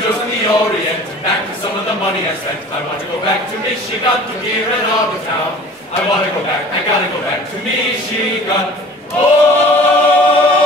chosen the Orient, back to some of the money I spent. I want to go back to Michigan, to here and the town. I want to go back, I gotta go back to Michigan. Oh!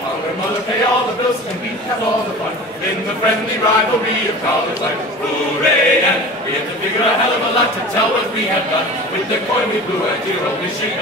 Father let mother pay all the bills and we have all the fun. In the friendly rivalry of college life, hooray! And we had to figure a hell of a lot to tell what we have done with the coin we blew at dear old Michigan.